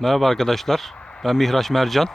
Merhaba arkadaşlar. Ben Mihraç Mercan.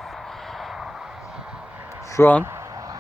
Şu an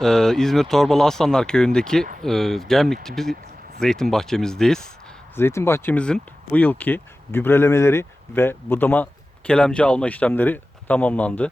e, İzmir Torbalı Aslanlar Köyü'ndeki e, Gemlik tipi zeytin bahçemizdeyiz. Zeytin bahçemizin bu yılki gübrelemeleri ve budama kelemci alma işlemleri tamamlandı.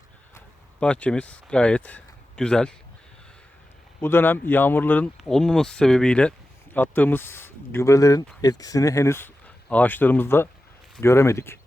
Bahçemiz gayet güzel. Bu dönem yağmurların olmaması sebebiyle attığımız gübrelerin etkisini henüz ağaçlarımızda göremedik.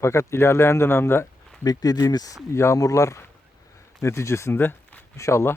Fakat ilerleyen dönemde beklediğimiz yağmurlar neticesinde inşallah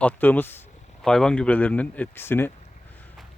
attığımız hayvan gübrelerinin etkisini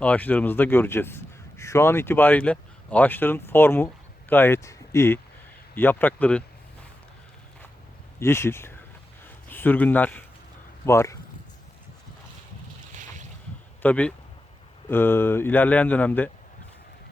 ağaçlarımızda göreceğiz. Şu an itibariyle ağaçların formu gayet iyi. Yaprakları yeşil. Sürgünler var. Tabi ilerleyen dönemde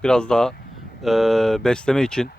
biraz daha e, besleme için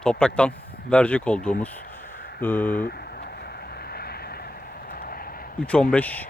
topraktan verecek olduğumuz e, 3-15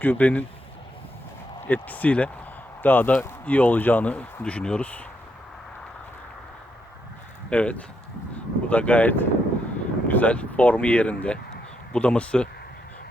gübrenin etkisiyle daha da iyi olacağını düşünüyoruz. Evet. Bu da gayet güzel. Formu yerinde. Budaması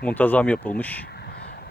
muntazam yapılmış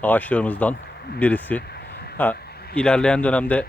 ağaçlarımızdan birisi. Ha, ilerleyen dönemde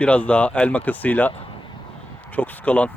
biraz daha el makasıyla çok sık olan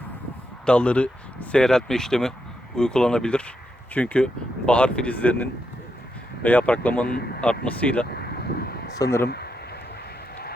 dalları seyreltme işlemi uygulanabilir. Çünkü bahar filizlerinin ve yapraklamanın artmasıyla sanırım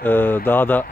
eee, daha da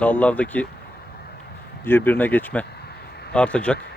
dallardaki birbirine geçme artacak.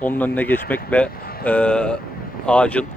Onun önüne geçmek ve eee, ağacın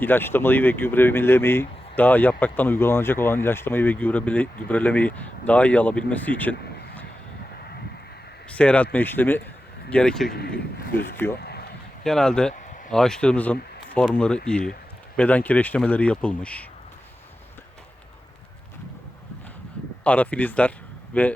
ilaçlamayı ve gübrelemeyi daha yapraktan uygulanacak olan ilaçlamayı ve gübre, gübrelemeyi daha iyi alabilmesi için seyreltme işlemi gerekir gibi gözüküyor. Genelde ağaçlarımızın formları iyi. Beden kireçlemeleri yapılmış. Ara filizler ve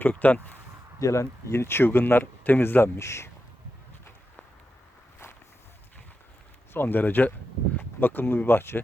kökten gelen yeni çılgınlar temizlenmiş. Son derece bakımlı bir bahçe.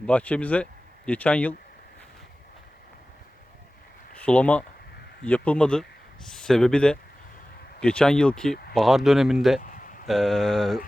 Bahçemize geçen yıl sulama yapılmadı. Sebebi de geçen yılki bahar döneminde eee,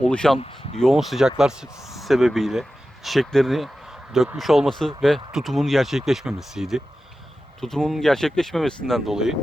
oluşan yoğun sıcaklar se- sebebiyle çiçeklerini dökmüş olması ve tutumun gerçekleşmemesiydi. Tutumun gerçekleşmemesinden dolayı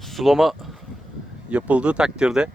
sulama yapıldığı takdirde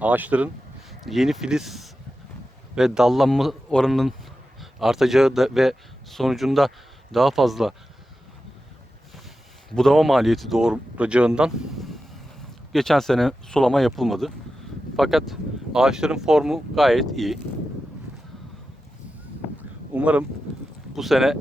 ağaçların yeni filiz ve dallanma oranının artacağı da ve sonucunda daha fazla budama maliyeti doğuracağından geçen sene sulama yapılmadı. Fakat ağaçların formu gayet iyi. Umarım bu sene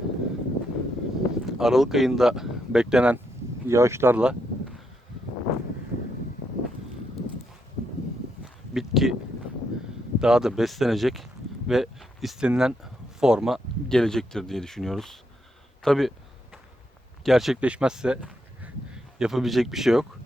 Aralık ayında beklenen yağışlarla bitki daha da beslenecek ve istenilen forma gelecektir diye düşünüyoruz. Tabi gerçekleşmezse yapabilecek bir şey yok.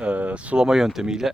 Ee, sulama yöntemiyle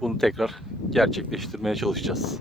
bunu tekrar gerçekleştirmeye çalışacağız.